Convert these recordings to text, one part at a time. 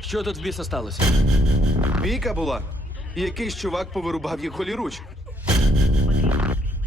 Що тут в біса сталося? Бійка була. І якийсь чувак повирубав їх голіруч.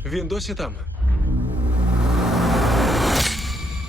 Він досі там.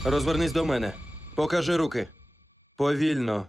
Розвернись до мене. Покажи руки. Повільно.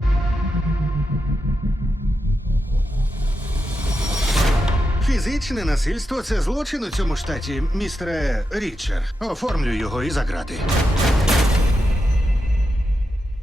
Фізичне насильство це злочин у цьому штаті, містере Річер. Оформлю його і за грати.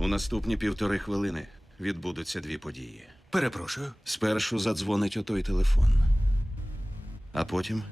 У наступні півтори хвилини відбудуться дві події. Перепрошую. Спершу задзвонить отой телефон, а потім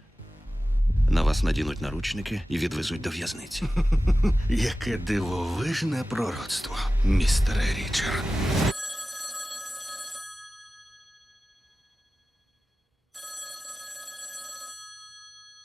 на вас надінуть наручники і відвезуть до в'язниці. Яке дивовижне пророцтво, містере Річер.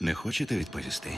Не хочете відповісти?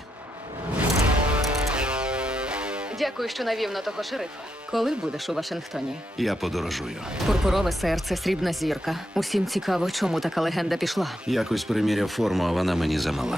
Дякую, що навів на того шерифа. Коли будеш у Вашингтоні? Я подорожую. Пурпурове серце, срібна зірка. Усім цікаво, чому така легенда пішла. Якось приміряв форму, а вона мені замала.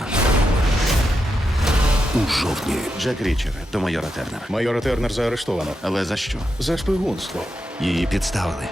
У жовтні Джек Річер до майора Тернера. майора Тернер заарештовано Але за що? за шпигунство. Її підставили.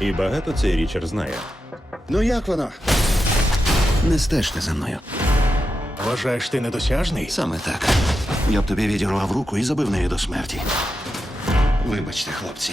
І багато цей Річард знає. Ну як воно? Не стежте за мною. Вважаєш, ти недосяжний? Саме так. Я б тобі відірвав руку і забив неї до смерті. Вибачте, хлопці.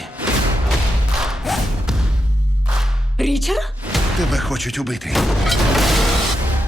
Річер? Тебе хочуть убити.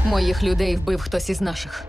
Моїх людей вбив хтось із наших.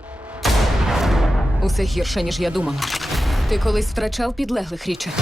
Усе гірше, ніж я думала. Ти колись втрачав підлеглих Річер.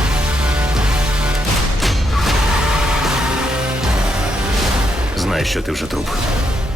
Знаєш, що ти вже труп.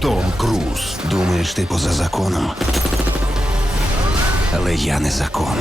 Том Круз. Думаєш, ти поза законом. Але я не закон.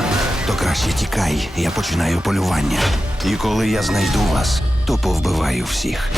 То краще тікай, я починаю полювання. І коли я знайду вас, то повбиваю всіх.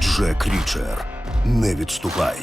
Джек Річер. Не відступай.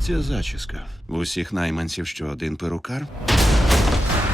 Ця зачіска. В усіх найманців що один перукар.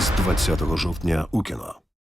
З 20 жовтня у кіно.